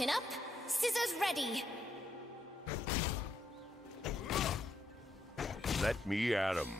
Chin up, scissors ready. Let me at him.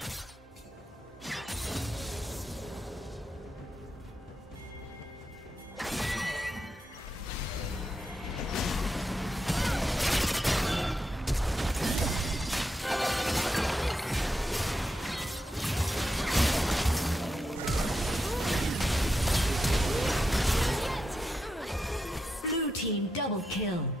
Double kill.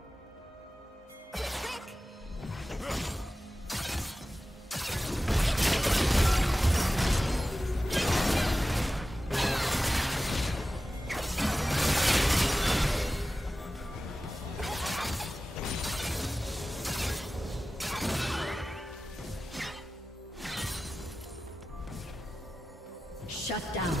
Shut down.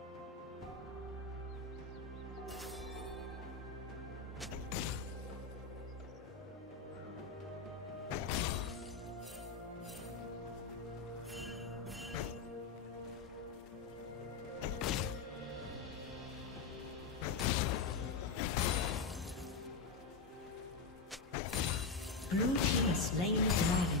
Slain the dragon.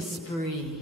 Spree.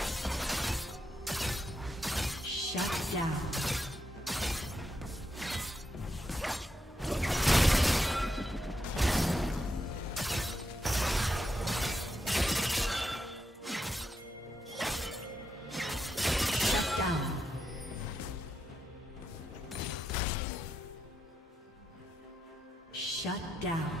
Shut